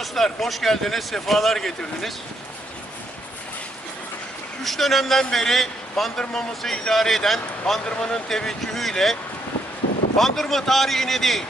dostlar, hoş geldiniz, sefalar getirdiniz. Üç dönemden beri bandırmamızı idare eden bandırmanın teveccühüyle bandırma tarihine değil,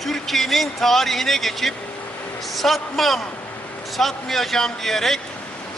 Türkiye'nin tarihine geçip satmam, satmayacağım diyerek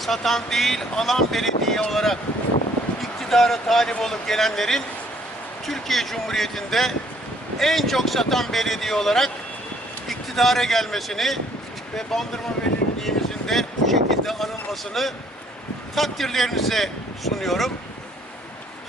satan değil, alan belediye olarak iktidara talip olup gelenlerin Türkiye Cumhuriyeti'nde en çok satan belediye olarak iktidara gelmesini ve Bandırma Belediye'mizin de bu şekilde anılmasını takdirlerinize sunuyorum.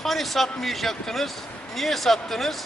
Hani satmayacaktınız? Niye sattınız?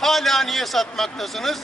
Hala niye satmaktasınız?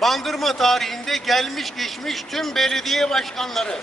Bandırma tarihinde gelmiş geçmiş tüm belediye başkanları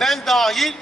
ben dahil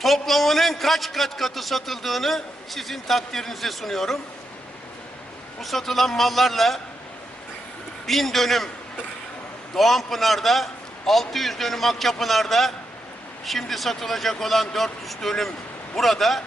toplamanın kaç kat katı satıldığını sizin takdirinize sunuyorum. Bu satılan mallarla bin dönüm Doğanpınar'da, 600 dönüm Akçapınar'da, şimdi satılacak olan 400 dönüm burada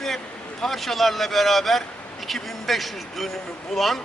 ve parçalarla beraber 2500 dönümü bulan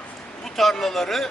bu tarlaları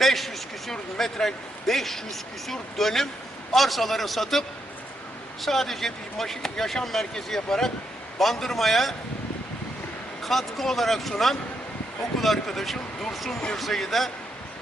500 küsür metre, 500 küsür dönüm arsaları satıp sadece bir yaşam merkezi yaparak bandırmaya katkı olarak sunan okul arkadaşım Dursun Mirza'yı da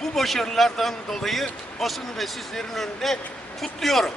bu başarılardan dolayı basını ve sizlerin önünde kutluyorum.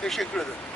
Teşekkür ederim.